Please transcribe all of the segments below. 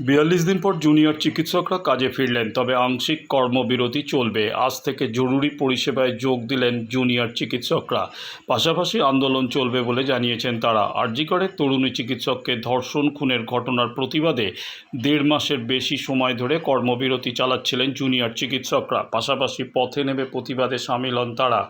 বিয়াল্লিশ দিন পর জুনিয়র চিকিৎসকরা কাজে ফিরলেন, তবে আংশিক কর্মবিরতি চলবে। আজ থেকে জরুরি পরিষেবায় যোগ দিলেন জুনিয়র চিকিৎসকরা। পাশাপাশি আন্দোলন চলবে বলে জানিয়েছেন তারা। আরজিকরের তরুণী চিকিৎসককে ধর্ষণ, খুনের ঘটনার প্রতিবাদে দেড় মাসের বেশি সময় ধরে কর্মবিরতি চালাচ্ছিলেন জুনিয়র চিকিৎসকরা। পাশাপাশি পথে নেমে প্রতিবাদে সামিল হন তারা।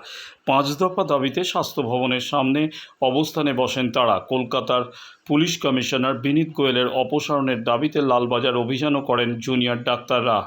পাঁচ দফা দাবিতে স্বাস্থ্য ভবনের সামনে অবস্থানে বসেন তারা। কলকাতার পুলিশ কমিশনার বিনীত গোয়েলের অপসারণের দাবিতে লালবাজার অভিযানও করেন জুনিয়র ডাক্তাররা।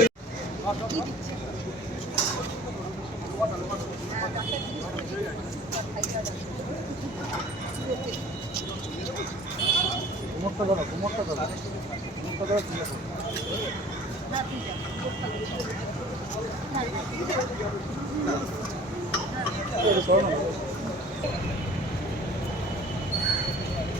এই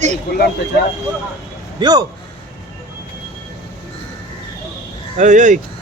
এই ছিলেন যে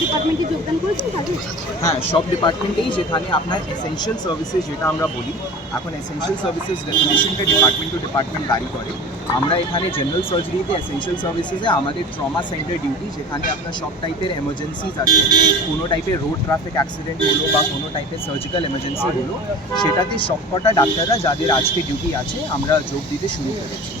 হ্যাঁ সব ডিপার্টমেন্টেই যেখানে আপনার এসেনশিয়াল সার্ভিসেস যেটা আমরা বলি, এখন এসেনশিয়াল সার্ভিসেস ডেফিনেশনটা ডিপার্টমেন্ট টু ডিপার্টমেন্ট ভ্যারি করে। আমরা এখানে জেনারেল সার্জারিতে এসেনশিয়াল সার্ভিসেসে আমাদের ট্রমা সেন্টার ডিউটি যেখানে আপনার সব টাইপের এমার্জেন্সিজ আছে। কোনো টাইপের রোড ট্রাফিক অ্যাক্সিডেন্ট হলো বা কোনো টাইপের সার্জিক্যাল এমার্জেন্সি হলো, সেটাতে সবকটা ডাক্তাররা যাদের আজকে ডিউটি আছে, আমরা যোগ দিতে শুরু করেছি।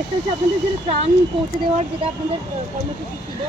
একটা হচ্ছে আপনাদের যেটা ত্রাণ পৌঁছে দেওয়ার যেটা আপনাদের কর্মসূচি ছিল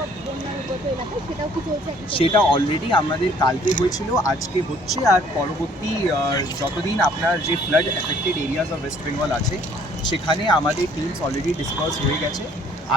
এলাকায়, সেটাও কি চলছে সেটা অলরেডি আমাদের কালকে হয়েছিল, আজকে হচ্ছে, আর পরবর্তী যতদিন আপনার যে flood affected areas of West Bengal আছে, সেখানে আমাদের টিমস অলরেডি ডিসপার্স হয়ে গেছে।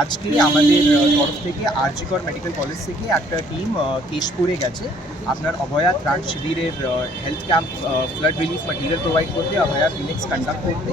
আজকে আমাদের তরফ থেকে আরজিকর মেডিকেল কলেজ থেকে একটা টিম কেশপুরে গেছে। আপনার অভয়া ত্রাণ শিবিরের health camp flood relief material provide করতে, অভয়া ক্লিনিক্স কন্ডাক্ট করতে।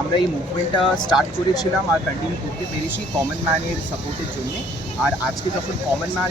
আমরা এই মুভমেন্টটা স্টার্ট করেছিলাম আর কন্টিনিউ করতে পেরেছি কমন ম্যানের সাপোর্টের জন্য। আর আজকে যখন কমন ম্যান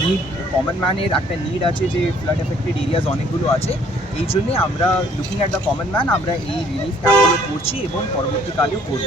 নিড কমন ম্যানের একটা নিড আছে যে ফ্লাড এফেক্টেড এরিয়াজ অনেকগুলো আছে, এই জন্যে আমরা looking at the common man আমরা এই রিলিফ ক্যাম্পগুলো করছি এবং পরবর্তীকালেও করব।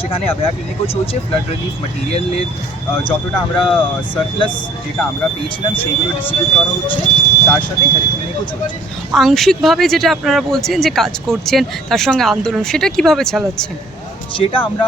সেখানে অভয়া ক্লিনিকও চলছে। ফ্লাড রিলিফ ম্যাটেরিয়ালের যতটা আমরা সারপ্লাস যেটা আমরা পেয়েছিলাম সেইগুলো ডিস্ট্রিবিউট করা হচ্ছে তার সাথে হেলথ ক্লিনিকও চলছে। আংশিকভাবে যেটা আপনারা বলছেন যে কাজ করছেন তার সঙ্গে আন্দোলন সেটা কীভাবে চালাচ্ছেন? সেটা আমরা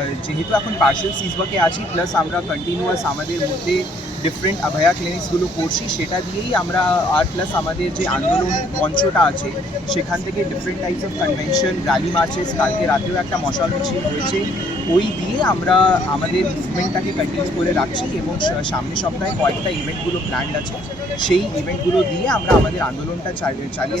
যেহেতু এখন পার্সেল সিজবাকে আছি প্লাস আমরা কন্টিনিউয়াস আমাদের মধ্যে ডিফারেন্ট অভয়া ক্লিনিক্সগুলো করছি, সেটা দিয়েই আমরা আর প্লাস আমাদের যে আন্দোলন মঞ্চটা আছে, সেখান থেকে different types of convention rally marches কালকে রাতেও একটা মশাল মিছিল হয়েছে, ওই দিয়ে আমরা আমাদের মুভমেন্টটাকে কন্টিনিউ করে রাখছি এবং সা- সামনের সপ্তাহে কয়েকটা ইভেন্টগুলো প্ল্যান্ড আছে, সেই ইভেন্টগুলো দিয়ে আমরা আমাদের আন্দোলনটা চালিয়ে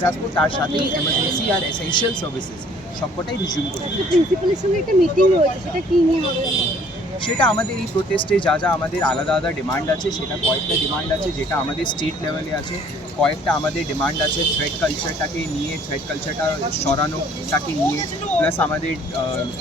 রাখব, তার সাথেই এমার্জেন্সি আর এসেনশিয়াল সার্ভিসেস সবকটাই রিজিউম করব। প্রিন্সিপালের সঙ্গে একটা মিটিং রয়েছে, সেটা নিয়ে হবে? সেটা আমাদের এই প্রোটেস্টে যা যা আমাদের আলাদা আলাদা ডিমান্ড আছে সেটা কয়েকটা ডিমান্ড আছে যেটা আমাদের স্টেট লেভেলে আছে। কয়েকটা আমাদের ডিমান্ড আছে থ্রেড কালচারটাকে নিয়ে থ্রেড কালচারটা সরানোটাকে নিয়ে প্লাস আমাদের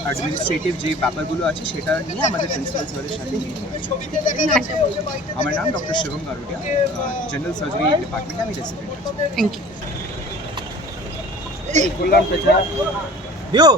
অ্যাডমিনিস্ট্রেটিভ যে ব্যাপারগুলো আছে সেটা নিয়ে আমাদের প্রিন্সিপাল স্যারের সাথে আছে আমার নাম doctor Shivam Garudia general surgery ডিপার্টমেন্টে আমি রেসিডেন্ট আছি। থ্যাংক ইউ দিও।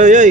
এই এই।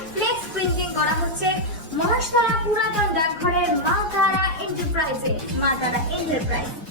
পাঁচতলা পুরাতন ডাকঘরের মা তারা এন্টারপ্রাইজে মা তারা এন্টারপ্রাইজ